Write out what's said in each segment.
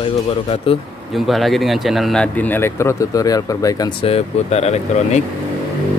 warahmatullahi wabarakatuh. Jumpa lagi dengan channel Nadine Elektro Tutorial perbaikan seputar elektronik.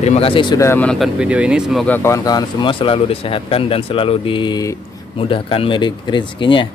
Terima kasih sudah menonton video ini. Semoga kawan-kawan semua selalu disehatkan Dan selalu dimudahkan milik rezekinya.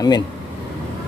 Amin.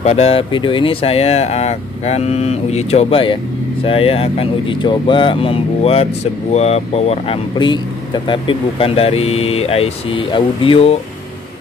Pada video ini saya akan uji coba ya. Saya akan uji coba membuat sebuah power ampli Tetapi bukan dari IC audio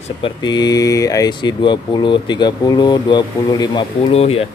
seperti IC 2030 2050 ya.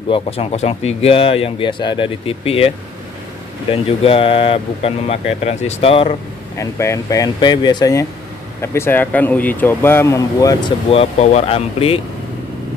2003 yang biasa ada di TV ya. Dan juga bukan memakai transistor NPN PNP biasanya. Tapi saya akan uji coba membuat sebuah power ampli.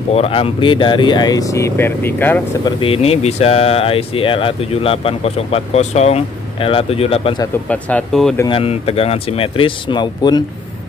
Power ampli dari IC vertikal seperti ini. Bisa IC LA78040 LA78141 dengan tegangan simetris maupun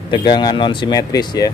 tegangan non simetris ya.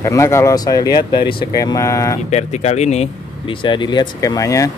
Karena kalau saya lihat dari skema vertikal ini bisa dilihat skemanya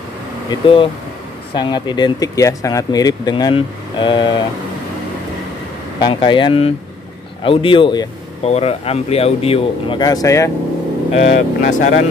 itu sangat identik ya sangat mirip dengan eh, rangkaian audio ya power ampli audio. Maka saya eh, penasaran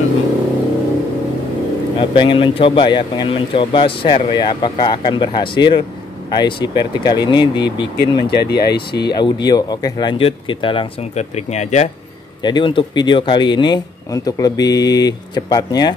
eh, pengen mencoba ya pengen mencoba share ya apakah akan berhasil IC vertikal ini dibikin menjadi IC audio. Oke lanjut kita langsung ke triknya aja. Jadi untuk video kali ini untuk lebih cepatnya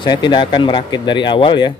saya tidak akan merakit dari awal ya.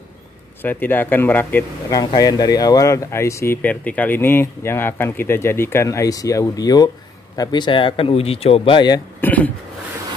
Saya tidak akan merakit rangkaian dari awal IC vertikal ini yang akan kita jadikan IC audio. Tapi saya akan uji coba ya.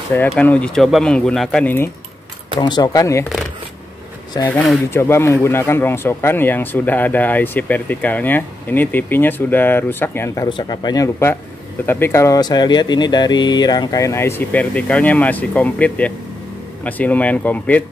Saya akan uji coba menggunakan ini rongsokan ya saya akan uji coba menggunakan rongsokan yang sudah ada IC vertikalnya. Ini TV-nya sudah rusak ya entah rusak apanya lupa. Tetapi kalau saya lihat ini dari rangkaian IC vertikalnya masih komplit ya. Masih lumayan komplit.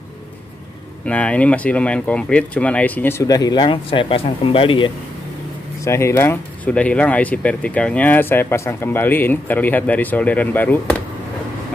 Nah ini masih lumayan komplit cuman IC-nya sudah hilang saya pasang kembali ya. Saya hilang sudah hilang IC vertikalnya saya pasang kembali. Ini terlihat dari solderan baru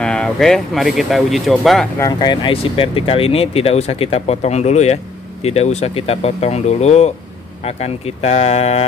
Nah oke okay, mari kita uji coba rangkaian IC vertikal ini. Tidak usah kita potong dulu ya. Tidak usah kita potong dulu. Akan kita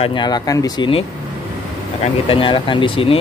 nyalakan di sini. Akan kita nyalakan di sini.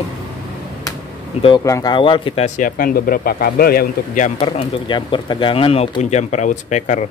Untuk langkah awal kita siapkan beberapa kabel ya untuk jumper untuk jumper tegangan maupun jumper out speaker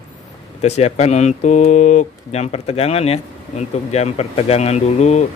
kita siapkan untuk jumper tegangan ya. Untuk jumper tegangan dulu.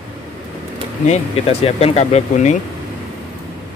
Nih kita siapkan kabel kuning.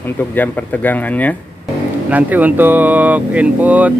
Untuk jumper tegangannya nanti untuk input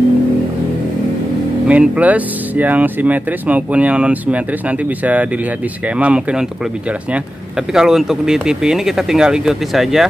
min plus yang simetris maupun yang non simetris nanti bisa dilihat di skema mungkin untuk lebih jelasnya. Tapi kalau untuk di TV ini kita tinggal ikuti saja.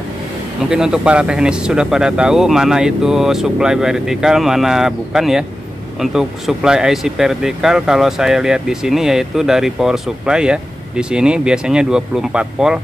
Mungkin untuk para teknisi sudah pada tahu mana itu supply vertikal mana bukan ya. Untuk supply IC vertikal kalau saya lihat di sini yaitu dari power supply ya. Di sini biasanya 24 volt.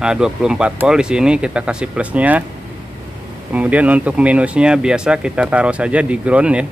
Nah 24 volt di sini kita kasih plusnya kemudian untuk minusnya biasa kita taruh saja di ground ya.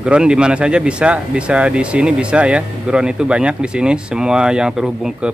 Ground di mana saja bisa bisa di sini bisa ya. Ground itu banyak di sini semua yang terhubung ke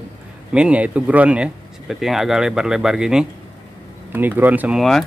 min yaitu ground ya. Seperti yang agak lebar-lebar gini. Ini ground semua.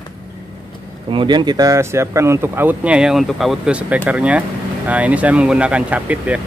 Kemudian kita siapkan untuk outnya ya untuk out ke speakernya. Nah ini saya menggunakan capit ya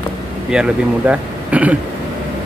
biar lebih mudah.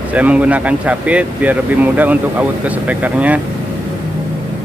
Saya menggunakan capit biar lebih mudah untuk out ke speakernya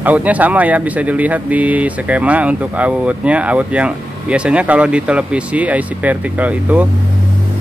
outnya sama ya bisa dilihat di skema untuk outnya. Out yang biasanya kalau di televisi IC vertical itu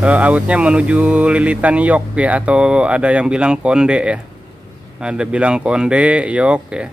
uh, outnya menuju lilitan yok ya atau ada yang bilang konde ya. Ada bilang konde yok ya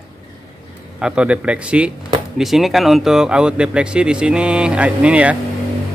atau defleksi di sini kan untuk out defleksi di sini ah, ini ya.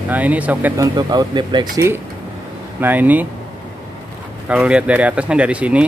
Nah ini soket untuk out defleksi nah ini kalau lihat dari atasnya dari sini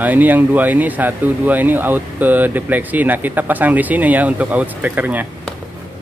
Nah, ini yang dua ini satu dua ini out ke defleksi. Nah kita pasang di sini ya untuk out speakernya.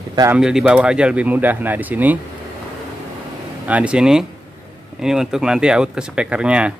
Kita ambil di bawah aja lebih mudah. Nah di sini, nah di sini ini untuk nanti out ke speakernya.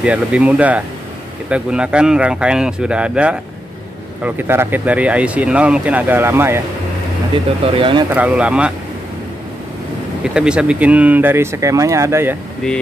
Biar lebih mudah. Kita gunakan rangkaian yang sudah ada. Kalau kita rakit dari IC 0 mungkin agak lama ya. Nanti tutorialnya terlalu lama kita bisa bikin dari skemanya ada ya di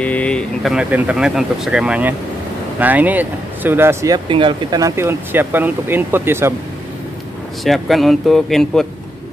internet-internet untuk skemanya. Nah ini sudah siap tinggal kita nanti siapkan untuk input ya sob. Siapkan untuk input.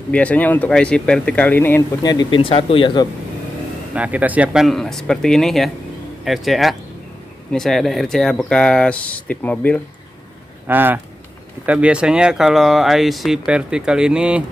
Biasanya untuk IC vertikal ini inputnya di pin 1 ya sob. Nah kita siapkan seperti ini ya RCA ini saya ada RCA bekas tip mobil. Nah kita biasanya kalau IC vertikal ini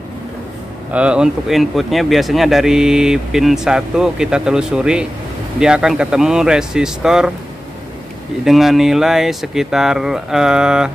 uh, untuk inputnya biasanya dari pin 1 kita telusuri dia akan ketemu resistor dengan nilai sekitar uh,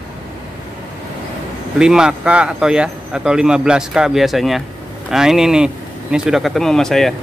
eh, 5k atau ya atau 15k biasanya. Nah ini nih ini sudah ketemu mas saya.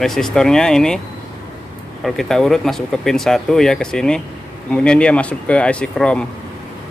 Resistornya ini kalau kita urut masuk ke pin 1 ya ke sini kemudian dia masuk ke IC Chrome.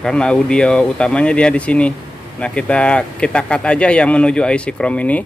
Karena audio utamanya dia di sini nah kita kita cut aja yang menuju IC Chrome ini.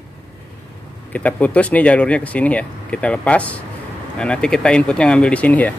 Kita putus nih jalurnya ke sini ya. Kita lepas. Nah nanti kita inputnya ngambil di sini ya.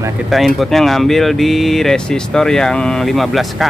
Nah kita inputnya ngambil di resistor yang 15k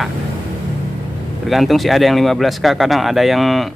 Tergantung sih ada yang 15k kadang ada yang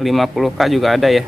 50k juga ada ya.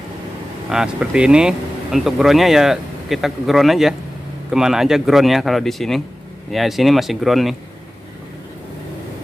Nah seperti ini. Untuk groundnya ya kita ke ground aja. Ke mana aja groundnya kalau di sini. Ya di sini masih ground nih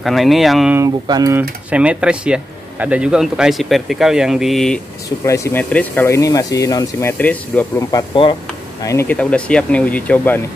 karena ini yang bukan simetris ya. Ada juga untuk IC vertikal yang di supply simetris. Kalau ini masih non simetris 24 volt. Nah ini kita udah siap nih uji coba nih.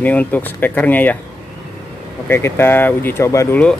Ini untuk spekernya ya. Oke kita uji coba dulu.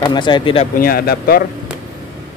Karena saya tidak punya adaptor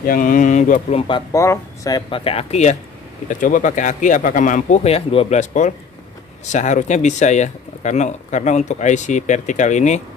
yang 24 volt saya pakai aki ya. Kita coba pakai aki apakah mampu ya? 12 volt. Seharusnya bisa ya. Karena karena untuk IC vertikal ini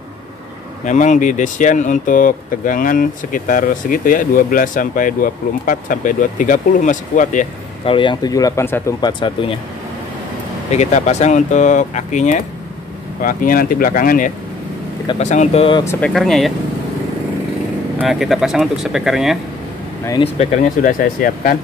memang didesain untuk tegangan sekitar segitu ya 12 sampai 24 sampai 230 masih kuat ya kalau yang 78141 nya Oke kita pasang untuk akinya. Akinya nanti belakangan ya. Kita pasang untuk speakernya ya. Nah kita pasang untuk speakernya nah ini speakernya sudah saya siapkan.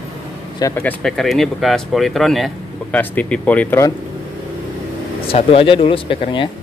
Saya pakai speaker ini bekas Polytron ya bekas TV Polytron. Satu aja dulu speakernya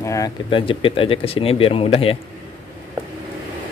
nah kita jepit aja ke sini biar mudah ya.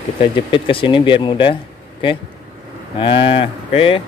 Kita jepit ke sini biar mudah. Oke. Nah oke.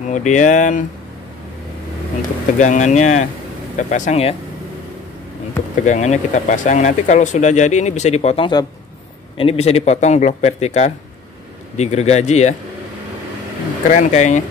Kemudian untuk tegangannya kita pasang ya. Untuk tegangannya kita pasang. Nanti kalau sudah jadi ini bisa dipotong sob. Ini bisa dipotong blok vertikal di gergaji ya. Keren kayaknya.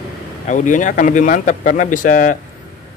Audionya akan lebih mantap karena bisa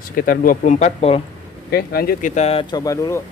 sekitar 24 volt. Oke lanjut kita coba dulu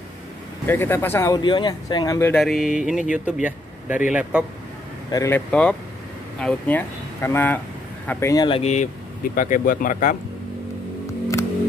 oke kita pasang audionya. Saya ngambil dari ini YouTube ya. Dari laptop. Dari laptop outnya. Karena HP-nya lagi dipakai buat merekam.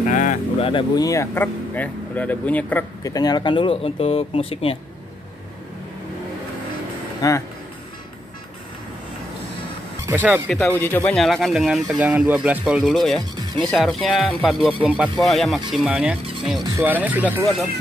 Nah udah ada bunyi ya krek. Ya udah ada bunyi krek. Kita nyalakan dulu untuk musiknya. Nah. Besok kita uji coba nyalakan dengan tegangan 12 volt dulu ya. Ini seharusnya 424 volt ya maksimalnya. Nih suaranya sudah keluar dong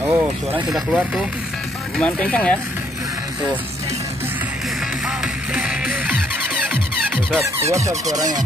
Oh suaranya sudah keluar tuh. Lumayan kencang ya. Tuh. Besok keluar sob suaranya.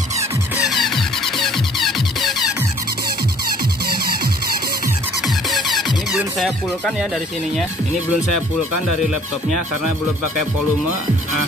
Belum saya pulkan ya dari sininya. Ini belum saya pulkan dari laptopnya karena belum pakai volume. Ah.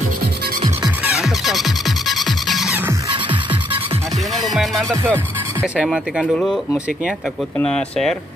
Mantep sob. Hasilnya lumayan mantep sob. Oke saya matikan dulu musiknya. Takut kena share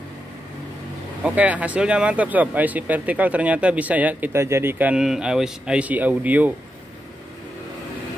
oke hasilnya mantap sob. IC vertikal ternyata bisa ya kita jadikan IC audio.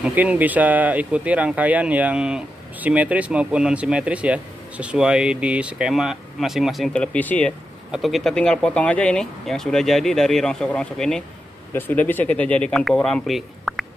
Mungkin bisa ikuti rangkaian yang simetris maupun non simetris ya sesuai di skema masing-masing televisi ya. Atau kita tinggal potong aja ini yang sudah jadi dari rongsok-rongsok ini sudah sudah bisa kita jadikan power ampli.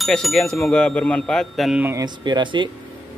Oke sekian semoga bermanfaat dan menginspirasi.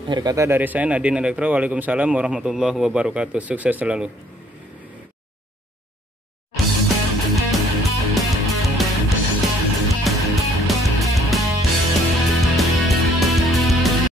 Akhir kata dari saya Nadine Elektro. Waalaikumsalam warahmatullahi wabarakatuh. Sukses selalu